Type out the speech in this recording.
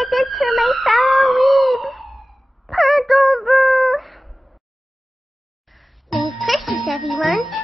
did this to my fellow weebs. Merry Christmas, everyone.